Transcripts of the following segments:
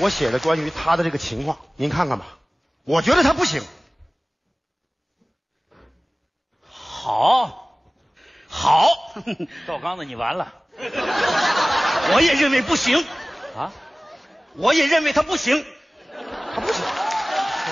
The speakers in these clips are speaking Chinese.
我写的关于他的这个情况，您看看吧。我觉得他不行。好，好，赵刚子，你完了。我也认为不行啊，我也认为他不行。他不行。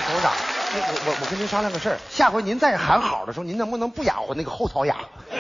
董事长，我我我跟您商量个事儿，下回您再喊好的时候，您能不能不哑呼那个后槽牙？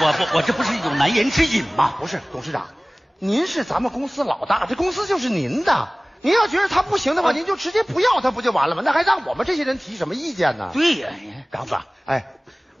我不，我这不是有难言之隐吗？不是，董事长，您是咱们公司老大，这公司就是您的。您要觉得他不行的话，您就直接不要他不就完了吗？那还让我们这些人提什么意见呢？对呀，刚子，哎，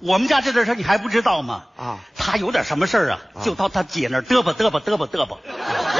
我们家这点事儿你还不知道吗？啊，他有点什么事儿啊，就到他姐那儿嘚啵嘚啵嘚啵嘚啵。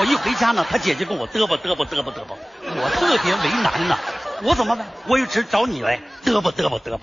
我一回家呢，他姐就跟我嘚啵嘚啵嘚啵嘚啵，我特别为难呐。我怎么办？我又只找你来嘚啵嘚啵嘚啵。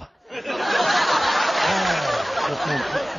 我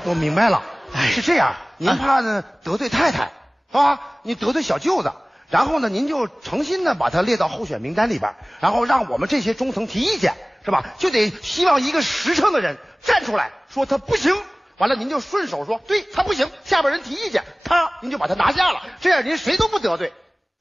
我我明白了，是这样，您怕呢得罪太太啊，你得罪小舅子。然后呢，您就诚心的把他列到候选名单里边，然后让我们这些中层提意见，是吧？就得希望一个实诚的人站出来说他不行，完了您就顺手说对他不行，下边人提意见，他您就把他拿下了，这样您谁都不得罪。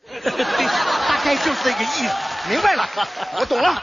对，大概就是这个意思。明白了，我懂了。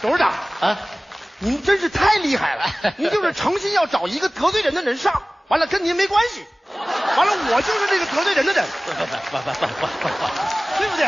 董事长啊，您真是太厉害了，您就是诚心要找一个得罪人的人上，完了跟您没关系。完了，我就是这个得罪人的人，不不不不不不不，对不对？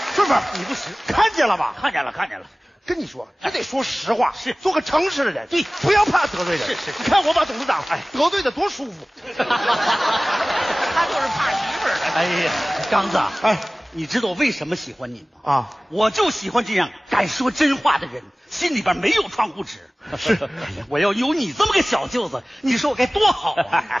顺风，你不识，看见了吧？看见了，看见了。跟你说，还得说实话，是做个诚实的人。对，不要怕得罪人。是是，你看我把董事长哎得罪的多舒服。他就是怕媳妇儿。哎呀，刚子，哎，你知道我为什么喜欢你吗？啊，我就喜欢这样敢说真话的人，心里边没有窗户纸。是，哎呀，我要有你这么个小舅子，你说我该多好啊！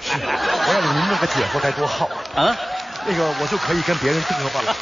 是，我要有您这个姐夫该多好啊！啊，那个我就可以跟别人嘚啵了。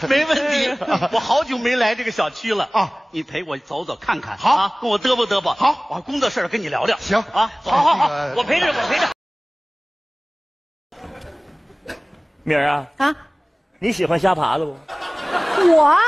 没问题，我好久没来这个小区了啊，你陪我走走看看，好啊，跟我嘚啵嘚啵。好我工作事儿跟你聊聊。行啊，好好好，我陪着，我陪着。明儿啊，啊，你喜欢虾爬子不？我啊，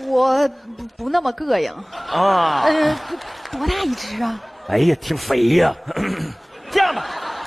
我不不那么膈应。啊，呃，多大一只啊？哎呀，挺肥呀。这样吧，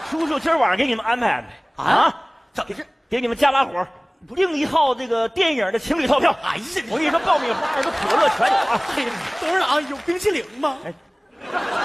叔叔今儿晚上给你们安排安排啊，怎么是？给你们加把火订一套这个电影的情侣套票。哎呀，我跟你说，爆米花、这可乐全有啊。哎呀，董事长有冰淇淋吗？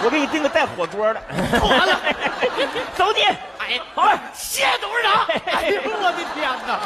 我给你订个带火锅的。完了，走你。哎，好嘞，谢谢董事长。哎呦，我的天哪，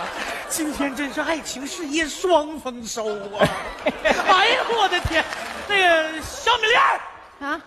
今天真是爱情事业双丰收啊！哎呦，我的天，那个小米粒儿啊，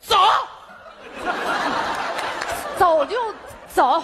走，走就走。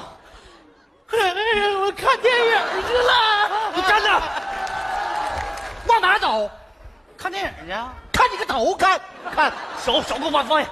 哎呀，我看电影去了。你站着，往哪走？看电影去啊？看你个头，看看手手给我放下。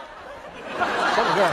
小米粒儿，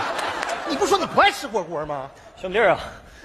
你不说你不爱吃火锅吗？小米粒儿啊，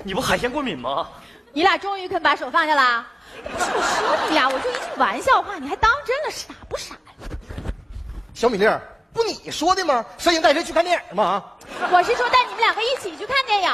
你不海鲜过敏吗？你俩终于肯把手放下了？不是我说你俩，我就一句玩笑话，你还当真了，傻不傻呀？小米粒儿，不你说的吗？摄影带谁去看电影吗？我是说带你们两个一起去看电影。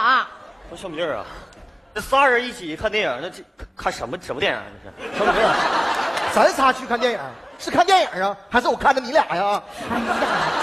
我小米粒儿啊，这仨人一起看电影，那这看什么什么电影啊？这是小米粒儿，咱仨去看电影，是看电影啊，还是我看着你俩呀？哎呀，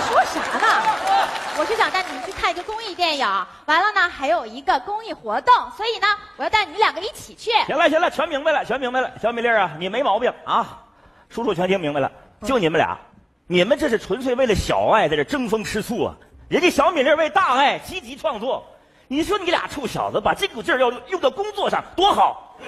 说啥呢？我是想带你们去看一个公益电影，完了呢还有一个公益活动，所以呢我要带你们两个一起去。行了行了，全明白了，全明白了。小米粒儿啊，你没毛病啊，叔叔全听明白了。就你们俩，你们这是纯粹为了小爱在这争风吃醋啊！人家小米粒儿为大爱积极创作，你说你俩臭小子把这股劲儿要用到工作上多好！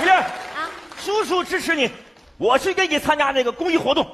米粒儿，啊，叔叔支持你，我去给你参加那个公益活动。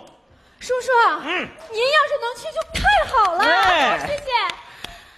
叔叔，嗯您要是能去就太好了，哎谢谢。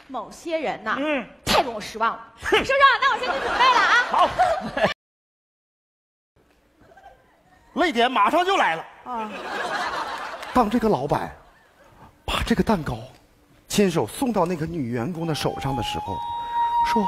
某些人呐，嗯太让我失望了。叔叔，那我先去准备了啊。好，泪点马上就来了。啊，当这个老板把这个蛋糕亲手送到那个女员工的手上的时候，说：“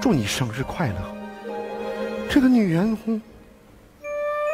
祝你生日快乐。”这个女员工，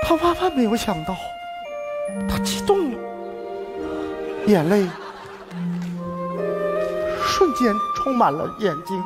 她万万没有想到，他激动了，眼泪瞬间充满了眼睛。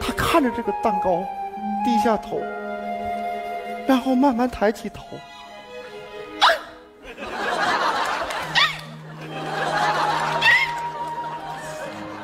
他看着这个蛋糕，低下头，然后慢慢抬起头。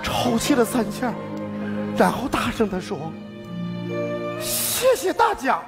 抽泣了三下，然后大声的说：“谢谢大家，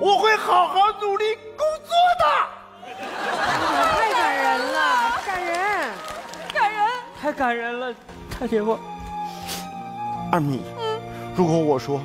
我会好好努力工作的。太感人了，感人。感人。太感人了，大姐夫。”二米，如果我说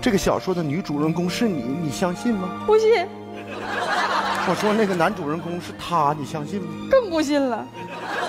这个小说的女主人公是你，你相信吗？不信，我说那个男主人公是他，你相信吗？更不信了。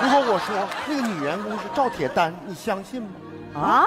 如果我说那个女员工是赵铁丹，你相信吗？啊？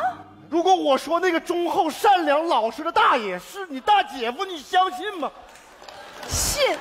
如果我说那个忠厚善良老实的大爷是你大姐夫，你相信吗？信。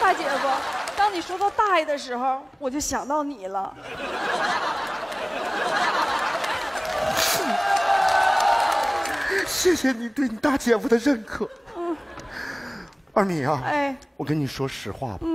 大姐夫，当你说到大爷的时候，我就想到你了。谢谢你对你大姐夫的认可。二米啊，哎，我跟你说实话吧，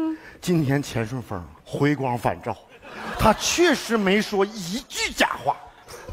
今天钱顺风回光返照，他确实没说一句假话，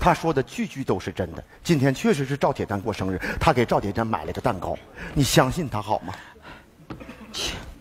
他说的句句都是真的。今天确实是赵铁丹过生日，他给赵铁丹买了个蛋糕，你相信他好吗？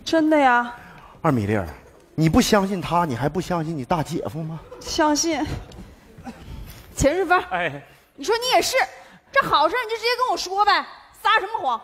真的呀？二米粒儿，你不相信他，你还不相信你大姐夫吗？相信。钱世芳，哎，你说你也是，这好事你就直接跟我说呗，撒什么谎？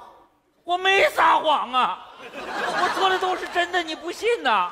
我没撒谎啊，我说的都是真的，你不信呐？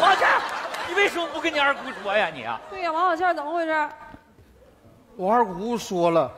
王小倩，你为什么不跟你二姑说呀？你啊？对呀，王小倩怎么回事？我二姑说了，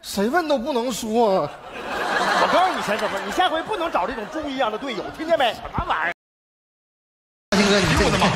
谁问都不能说。我告诉你钱顺风，你下回不能找这种猪一样的队友，听见没？什么玩意儿？大秦哥，你我的妈！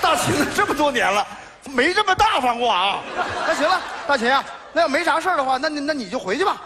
大秦这么多年了，没这么大方过啊！那行了，大秦啊，那要没啥事儿的话，那你那你就回去吧。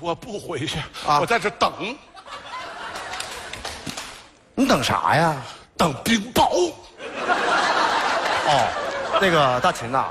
我不回去，啊我在这等你等啥呀？等冰雹。哦，那个大秦呐，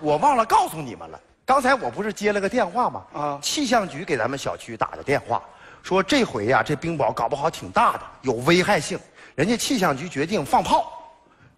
我忘了告诉你们了。刚才我不是接了个电话吗？啊气象局给咱们小区打的电话，说这回呀、这冰雹搞不好挺大的，有危害性。人家气象局决定放炮，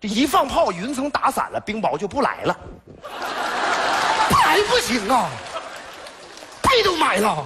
这一放炮，云层打散了，冰雹就不来了。还不行啊？被都买了，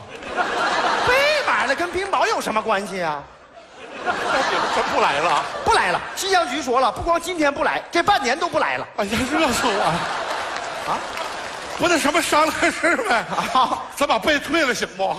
被买了跟冰雹有什么关系啊？不来了？不来了，气象局说了，不光今天不来，这半年都不来了。哎呀，热死我了！啊，不那什么商量个事儿呗？啊咱把被退了行不？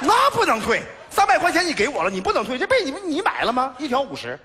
那不能退，三百块钱你给我了，你不能退，这被你们你买了吗？一条五十，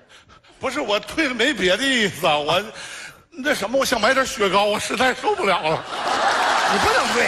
不是我退了没别的意思啊，我那什么，我想买点雪糕，我实在受不了了。你不能退，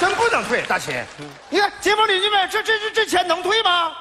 真不能退，大秦。你看街坊邻居们，这这这这钱能退吗？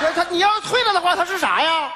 你看他，你要是退了的话，他是啥呀？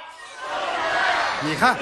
你看，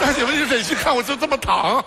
大姐夫，你忍心看我就这么躺？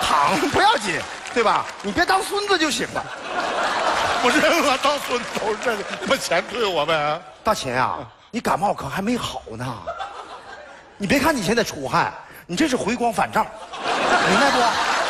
躺不要紧，对吧？你别当孙子就行了。不是我当孙子都是这个，你把钱退我呗。大秦啊，你感冒可还没好呢。你别看你现在出汗，你这是回光返照，明白不？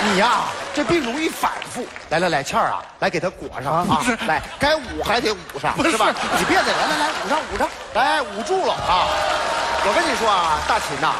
你呀、这病容易反复。来来来，倩儿啊，来给他裹上啊！来，该捂还得捂上，不是吧？你别再来来来，捂上捂上，来捂住了啊！我跟你说啊，大秦呐、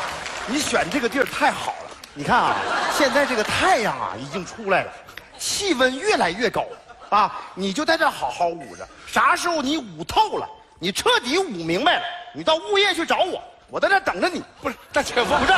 你选这个地儿太好了。你看啊，现在这个太阳啊已经出来了，气温越来越高啊，你就在这好好捂着。啥时候你捂透了，你彻底捂明白了，你到物业去找我，我在这等着你。不是大姐夫，不是